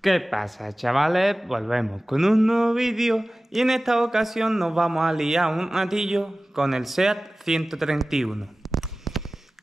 ¿Qué pasa, chavales? Volvemos con un nuevo vídeo y en esta ocasión nos vamos a liar un ratillo con el SEAT 131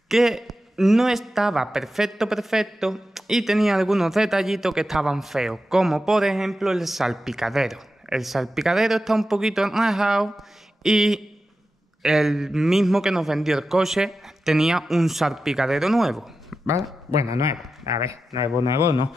que no estaba perfecto, perfecto y tenía algunos detallitos que estaban feos, como por ejemplo el salpicadero. El salpicadero está un poquito enrajado y el mismo que nos vendió el coche tenía un salpicadero nuevo, ¿vale? Bueno, nuevo, a ver, nuevo, nuevo no,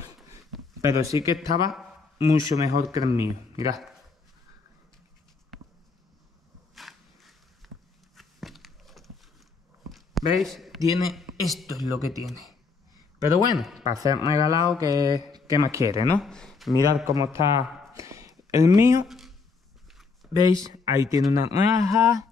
pero sí que estaba mucho mejor que el mío, mirad. ¿Veis? Tiene, esto es lo que tiene. Pero bueno, para hacer regalado, ¿qué, ¿qué más quiere, no? Mirad cómo está el mío. ¿Veis? Ahí tiene una raja.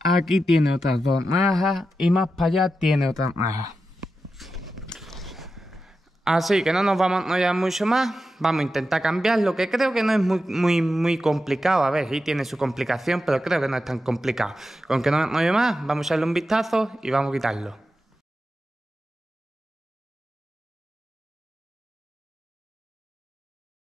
Aquí tiene otras dos rajas. Y más para allá tiene otra raja. Así que no nos vamos a enrollar mucho más. Vamos a intentar cambiarlo, que creo que no es muy, muy, muy complicado. A ver, sí tiene su complicación, pero creo que no es tan complicado. Con que no enrollo más, vamos a echarle un vistazo y vamos a quitarlo.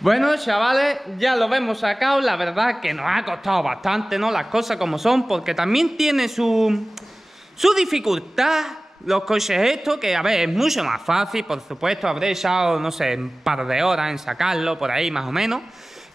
Bueno, chavales, ya lo hemos sacado. La verdad que nos ha costado bastante, ¿no? Las cosas como son, porque también tiene su, su dificultad los coches estos, que a ver, es mucho más fácil, por supuesto. Habré echado, no sé, un par de horas en sacarlo, por ahí más o menos.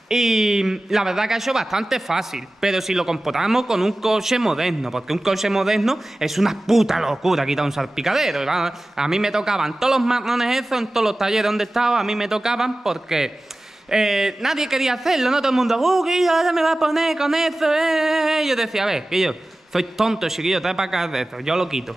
Y la verdad que ha hecho bastante fácil, pero si lo comparamos con un coche moderno, porque un coche moderno es una puta locura quitar un salpicadero. A mí me tocaban todos los marrones esos en todos los talleres donde estaba, a mí me tocaban porque eh, nadie quería hacerlo, ¿no? Todo el mundo, ¡uh, Guillo, ahora me va a poner con eso! Eh, eh". Yo decía, a ver, Guillo, soy tonto, chiquillo, trae para acá de esto, yo lo quito.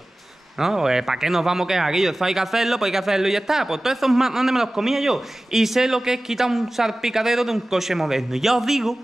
¿No? Pues, ¿Para qué nos vamos a quedar aquí? Eso hay que hacerlo, pues hay que hacerlo y ya está. Pues todos esos marrones me los comía yo. Y sé lo que es quitar un salpicadero de un coche moderno. Y ya os digo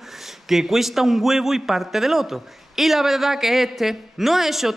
que cuesta un huevo y parte del otro. Y la verdad que este no ha hecho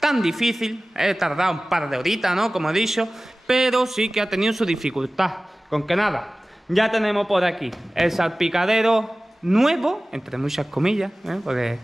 tan difícil. He tardado un par de horitas, ¿no? Como he dicho. Pero sí que ha tenido su dificultad. Con que nada, ya tenemos por aquí el salpicadero nuevo, entre muchas comillas, ¿eh? porque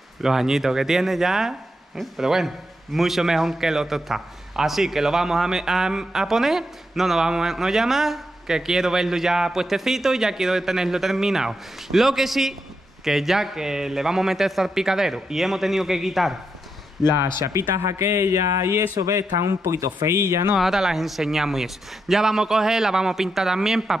los añitos que tiene ya, ¿eh? pero bueno, mucho mejor que el otro está. Así que lo vamos a, poner, no nos vamos a no llamar, que quiero verlo ya puestecito y ya quiero tenerlo terminado. Lo que sí, que ya que le vamos a meter salpicadero y hemos tenido que quitar las chapitas aquellas y eso, ¿ves? Están un poquito feillas, ¿no? Ahora las enseñamos y eso. Ya vamos a coger, las vamos a pintar también para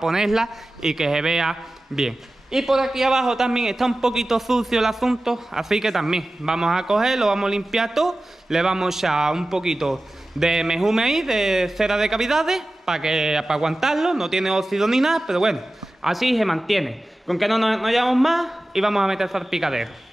ponerla y que se vea bien. Y por aquí abajo también está un poquito sucio el asunto, así que también vamos a coger, lo vamos a limpiar todo, le vamos a un poquito de mejume ahí, de cera de cavidades, para que para aguantarlo, no tiene óxido ni nada, pero bueno, así se mantiene. Con que no nos, no más y vamos a meter salpicadero.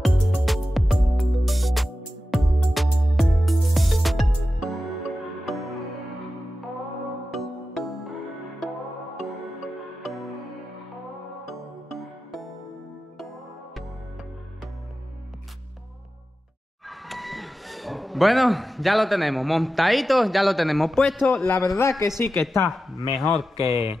Bueno, ya lo tenemos montadito, ya lo tenemos puesto. La verdad que sí que está mejor que,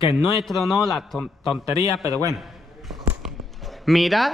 que el nuestro, ¿no? Las tonterías, pero bueno. Mirad,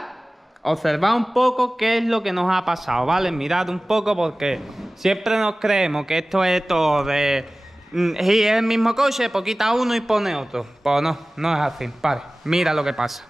observad un poco qué es lo que nos ha pasado, ¿vale? Mirad un poco porque siempre nos creemos que esto es todo de... Mm, y es el mismo coche, pues quita uno y pone otro. Pues no, no es así. Vale, mira lo que pasa.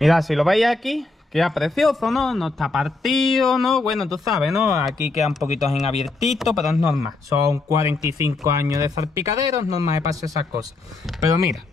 Mirad, si lo veis aquí, Queda precioso, ¿no? No está partido, ¿no? Bueno, tú sabes, ¿no? Aquí queda un poquito en abiertito, pero es normal. Son 45 años de salpicaderos, normal que pase esas cosas. Pero mira,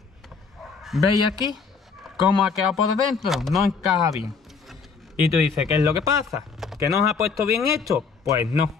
¿veis aquí cómo ha quedado por dentro? No encaja bien. Y tú dices, ¿qué es lo que pasa? ¿Que no ha puesto bien esto? Pues no.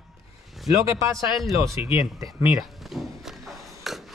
Lo que pasa es lo siguiente, mira.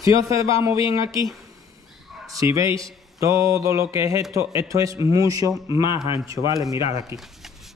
Si observamos bien aquí, si veis, todo lo que es esto, esto es mucho más ancho, ¿vale? Mirad aquí.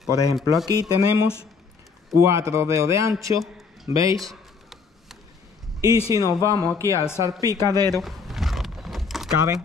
Por ejemplo, aquí tenemos cuatro dedos de ancho, ¿veis? Y si nos vamos aquí al salpicadero, caben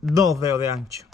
dos dedos de ancho.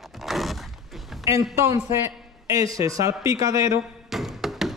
Entonces, ese salpicadero,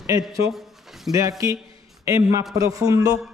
esto de aquí, es más profundo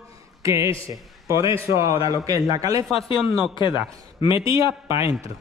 que ese. Por eso ahora lo que es la calefacción nos queda metida para adentro.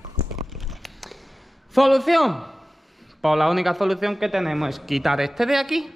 ¿Solución? Pues la única solución que tenemos es quitar este de aquí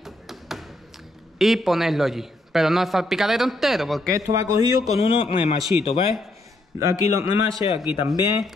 y ponerlo allí. Pero no es salpicadero entero, porque esto va cogido con unos nemachitos, ¿ves? Aquí los nemaches, aquí también.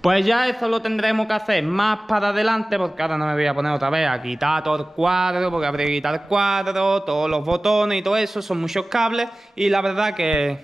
Pues ya eso lo tendremos que hacer más para adelante, porque ahora no me voy a poner otra vez a quitar todo el cuadro, porque habría que quitar el cuadro, todos los botones y todo eso, son muchos cables, y la verdad que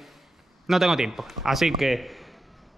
no tengo tiempo. Así que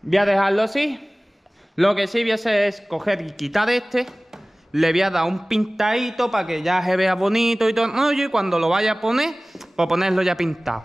voy a dejarlo así lo que sí voy a hacer es coger y quitar este, le voy a dar un pintadito para que ya se vea bonito y todo. No, y cuando lo vaya a poner, pues ponerlo ya pintado.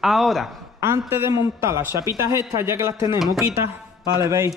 Ahora, antes de montar las chapitas estas, ya que las tenemos quitas, vale, veis,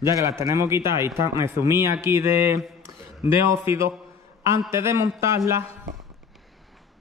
ya que las tenemos quitadas y está, me sumí aquí de, de óxido, antes de montarlas,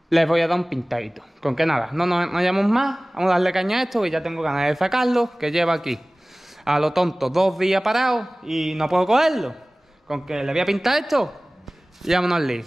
les voy a dar un pintadito. Con que nada, no nos vayamos más, vamos a darle caña a esto, que ya tengo ganas de sacarlo, que lleva aquí a lo tonto dos días parado y no puedo cogerlo. Con que le voy a pintar esto y vámonos al.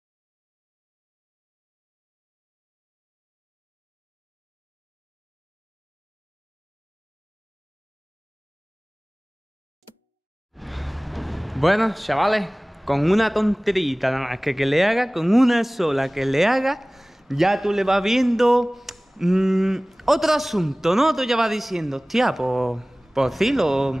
Bueno, chavales, con una tonterita nada más que, le haga, con una sola que le haga, ya tú le vas viendo mm, otro asunto, ¿no? Tú ya vas diciendo, hostia, pues, pues sí, lo...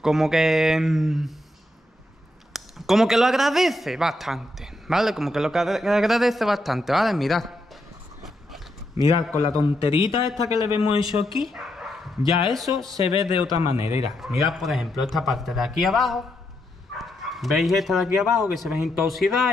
Como que... mm, Como que lo agradece bastante, ¿vale? Como que lo agradece bastante, ¿vale? Mirad. Mirad, con la tonterita esta que le vemos hecho aquí, ya eso se ve de otra manera. Mirad, mirad por ejemplo esta parte de aquí abajo. ¿Veis esta de aquí abajo que se ve en?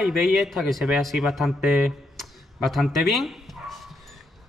Y veis esta que se ve así bastante, bastante bien.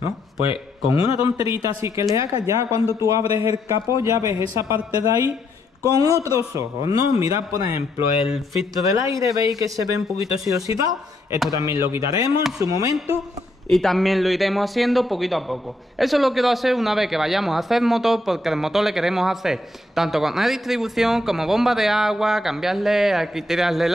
¿No? Pues con una tonterita así que le hagas, ya cuando tú abres el capó, ya ves esa parte de ahí con otros ojos, ¿no? Mirad, por ejemplo, el filtro del aire, veis que se ve un poquito así oxidado. Esto también lo quitaremos en su momento y también lo iremos haciendo poquito a poco. Eso lo quiero hacer una vez que vayamos a hacer motor, porque el motor le queremos hacer tanto con la distribución como bomba de agua, cambiarle, tirarle el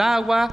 agua,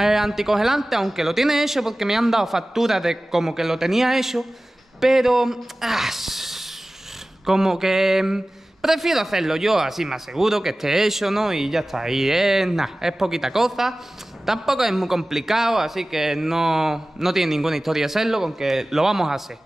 eh, anticongelante, aunque lo tiene hecho porque me han dado facturas de como que lo tenía hecho, pero ah, como que mm, prefiero hacerlo yo, así más seguro que esté hecho, ¿no? Y ya está, y es nada, es poquita cosa. Tampoco es muy complicado, así que no, no tiene ninguna historia hacerlo, con que lo vamos a hacer.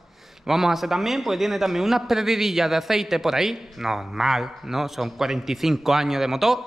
Lo vamos a hacer también, porque tiene también unas perdidillas de aceite por ahí, normal, ¿no? Son 45 años de motor.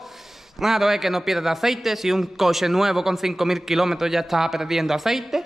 Claro es que no pierde aceite, si un coche nuevo con 5.000 kilómetros ya está perdiendo aceite.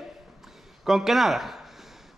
Con que nada,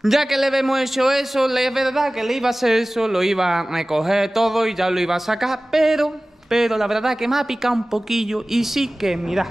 ya que le hemos hecho eso, es verdad que le iba a hacer eso, lo iba a coger todo y ya lo iba a sacar, pero, pero la verdad que me ha picado un poquillo y sí que, mirad,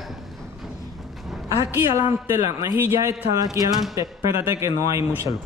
aquí adelante, la mejilla esta de aquí adelante, espérate que no hay mucha luz.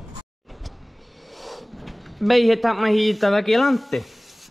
¿Veis esta mejillita de aquí adelante?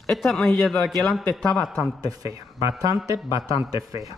Esta mejilla de aquí adelante está bastante fea, bastante, bastante fea.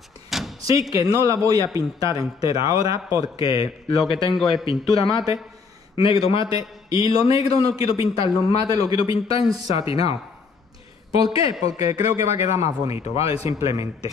Sí que no la voy a pintar entera ahora porque lo que tengo es pintura mate, negro mate y lo negro no quiero pintarlo en mate, lo quiero pintar en satinado. ¿Por qué? Porque creo que va a quedar más bonito, ¿vale? Simplemente.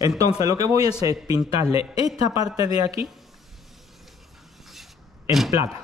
Entonces lo que voy a hacer es pintarle esta parte de aquí en plata.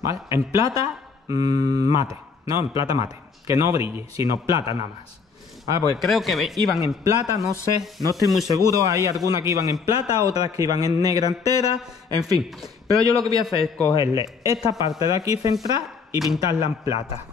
¿Vale? En plata mm, mate, no, en plata mate. Que no brille, sino plata nada más. Ah, pues creo que iban en plata, no sé, no estoy muy seguro. Hay algunas que iban en plata, otras que iban en negra entera, en fin. Pero yo lo que voy a hacer es cogerle esta parte de aquí central y pintarla en plata.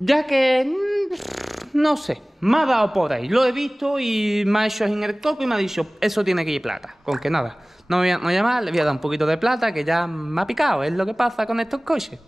Ya que, mm, no sé, me ha dado por ahí. Lo he visto y me ha hecho en el coco y me ha dicho, eso tiene que ir plata. Con que nada, no me voy a, no voy a llamar, le voy a dar un poquito de plata que ya me ha picado. Es lo que pasa con estos coches.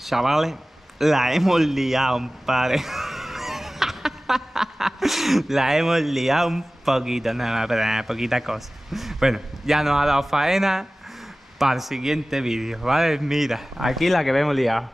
Chavales, la hemos liado, padre. la hemos liado un poquito, nada más, pero poquita cosa. Bueno, ya nos ha dado faena para el siguiente vídeo, ¿vale? Mira, aquí la que hemos liado.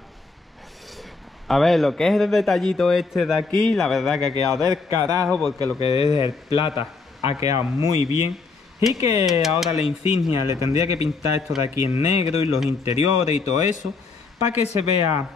A ver, lo que es el detallito este de aquí, la verdad que ha quedado del carajo porque lo que es el plata ha quedado muy bien. Y que ahora la insignia le tendría que pintar esto de aquí en negro y los interiores y todo eso para que se vea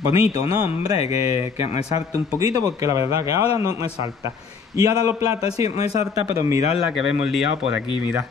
bonito, ¿no? Hombre, que, que me salte un poquito porque la verdad que ahora no me salta. Y ahora los plata sí me salta, pero mirad la que vemos liado por aquí, mirad.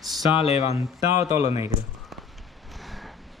Se ha levantado todo lo negro.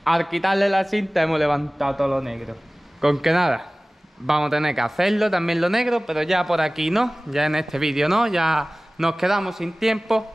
Al quitarle la cinta hemos levantado todo lo negro. Con que nada, vamos a tener que hacerlo también lo negro, pero ya por aquí no, ya en este vídeo no, ya nos quedamos sin tiempo.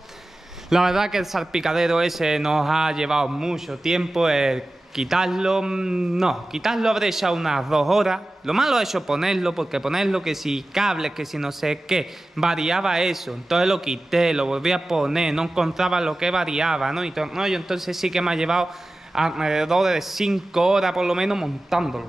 La verdad que el salpicadero ese nos ha llevado mucho tiempo, el quitarlo, mm, no, quitarlo habré echado unas dos horas. Lo malo es ponerlo, porque ponerlo que si cables, que si no sé qué, variaba eso. Entonces lo quité, lo volví a poner, no encontraba lo que variaba, ¿no? Y no, yo entonces sí que me ha llevado alrededor de cinco horas por lo menos montándolo.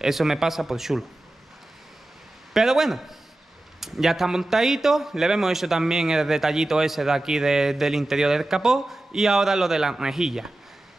Eso me pasa por chulo. Pero bueno, ya está montadito. Le hemos hecho también el detallito ese de aquí del interior del capó. Y ahora lo de las mejillas.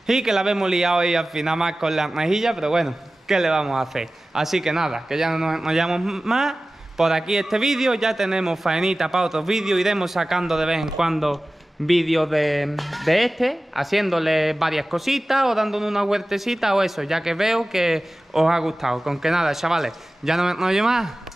Y que la hemos liado ahí al final más con las mejillas, pero bueno, ¿qué le vamos a hacer? Así que nada, que ya no nos llamamos más. Por aquí este vídeo, ya tenemos faenita para otros vídeos. Iremos sacando de vez en cuando vídeos de, este, haciéndole varias cositas o dándole una huertecita o eso, ya que veo que os ha gustado. Con que nada, chavales, ya no me más.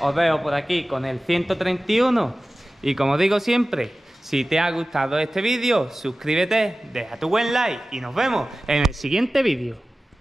Os veo por aquí con el 131 y como digo siempre, si te ha gustado este vídeo, suscríbete, deja tu buen like y nos vemos en el siguiente vídeo.